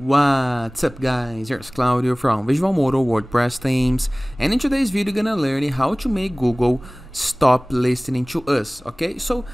What's up guys, here's Claudio from Visualmodo WordPress themes. And in today's video gonna learn how to make Google stop listening to us, okay? So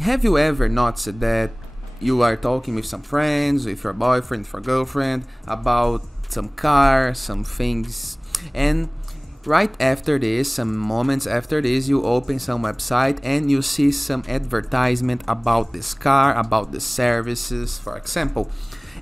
have you ever noticed that you are talking with some friends, with your boyfriend, with your girlfriend about some car, some things? And right after this, some moments after this, you open some website and you see some advertisement about this car, about the services, for example.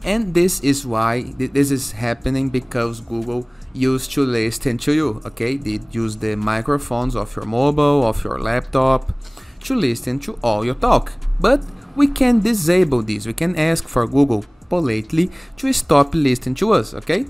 And this is why this is happening because Google used to listen to you okay? They use the microphones of your mobile of your laptop to listen to all your talk. But we can disable this. We can ask for Google politely to stop listening to us okay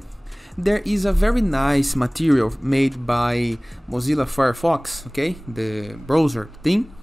there is a very nice material made by Mozilla Firefox okay? The browser thing.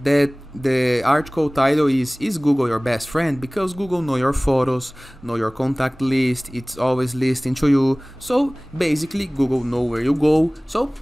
That the article title is is google your best friend? Because google know your photos know your contact list it's always listening to you. So basically google know where you go. So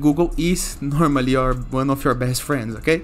google is normally your one of your best friends okay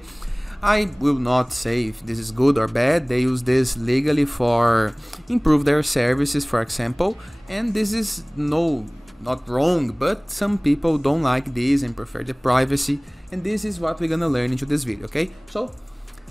I will not say if this is good or bad. They use this legally for improve their services, for example, and this is no not wrong, but some people don't like this and prefer the privacy and this is what we're gonna learn into this video, okay? So,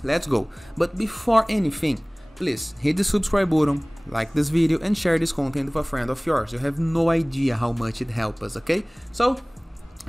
let's go. But before anything, please hit the subscribe button, like this video and share this content with a friend of yours. You have no idea how much it helps us, okay? So,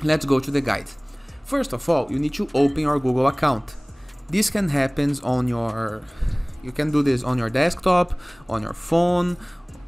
let's go to the guide. First of all, you need to open your Google account. This can happen on your you can do this on your desktop, on your phone,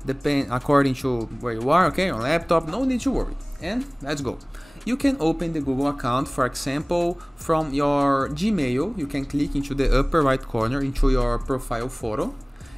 depend according to where you are, okay? On laptop, no need to worry. And let's go you can open the Google account, for example, from your Gmail. You can click into the upper right corner into your profile photo.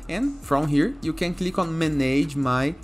And from here, you can click on manage my,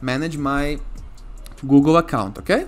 manage my Google account, okay?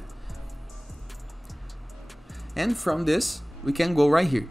And from this, we can go right here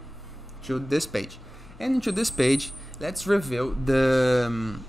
to this page. And into this page, let's reveal the um,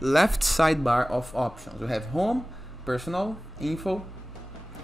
left sidebar of options. We have home, personal, info,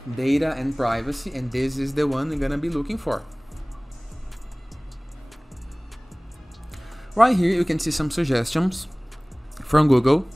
data and privacy and this is the one you're gonna be looking for right here you can see some suggestions from Google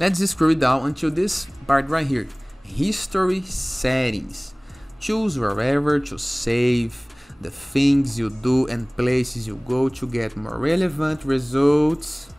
let's scroll down until this part right here history settings choose wherever to save the things you do and places you go to get more relevant results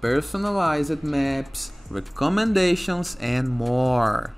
personalized maps recommendations and more.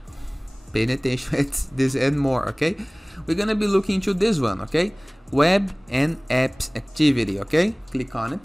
Paying attention at this and more okay? We're gonna be looking into this one okay? Web and apps activity okay? Click on it.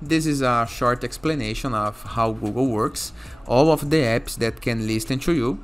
This is a short explanation of how Google works all of the apps that can listen to you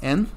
and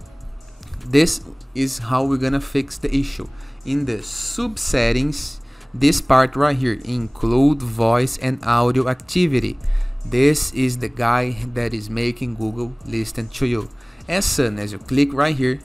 this is how we're gonna fix the issue in the sub settings this part right here include voice and audio activity this is the guy that is making Google listen to you. As soon as you click right here,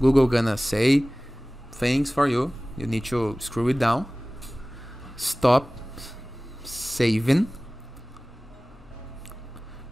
Google gonna say things for you. You need to screw it down. Stop saving.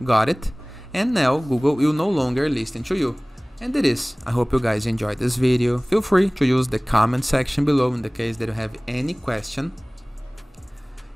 Got it. And now Google will no longer listen to you. And it is. I hope you guys enjoyed this video. Feel free to use the comment section below in the case that you have any question.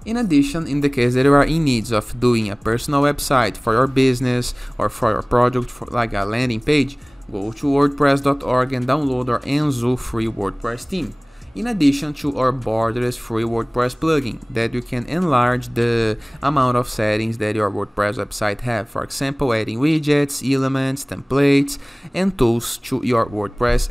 In addition, in the case that you are in needs of doing a personal website for your business or for your product, for like a landing page, go to wordpress.org and download our Anzu free WordPress theme. In addition to our borderless free WordPress plugin that you can enlarge the amount of settings that your WordPress website have. For example, adding widgets, elements, templates, and tools to your WordPress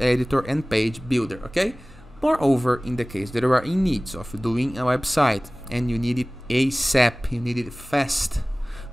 editor and page builder, okay? Moreover, in the case that you are in needs of doing a website and you need it ASAP, you need it fast,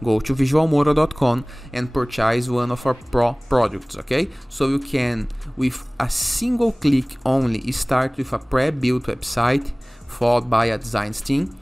go to visualmodo.com and purchase one of our pro products okay? So you can with a single click only start with a pre-built website followed by a design team.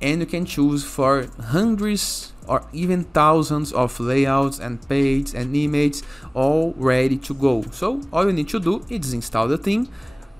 And you can choose for hundreds or even thousands of layouts and pages and images all ready to go. So all you need to do is install the theme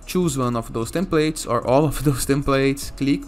choose one of those templates or all of those templates, click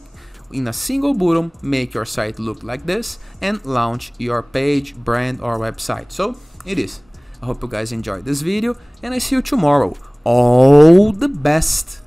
in a single button, make your site look like this and launch your page, brand or website. So it is. I hope you guys enjoyed this video and I see you tomorrow. All the best!